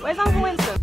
Where's Uncle Winston?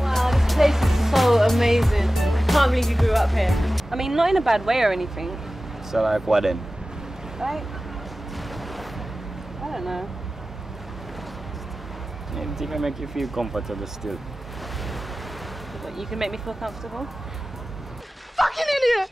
Wow, this place is so amazing. I can't believe you grew up here. I mean, not in a bad way or anything. So like what then? Like, I don't know. Anything that make you feel comfortable still. But you can make me feel comfortable. Fucking idiot!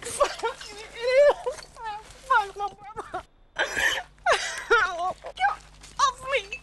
Fucking idiot! Fuck my brother! Get off me!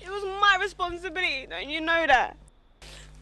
It was my responsibility, don't you know that?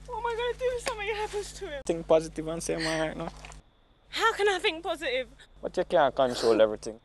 Oh what am I gonna do if something happens to him? Think positive and say my right now. How can I think positive? But you can't control everything.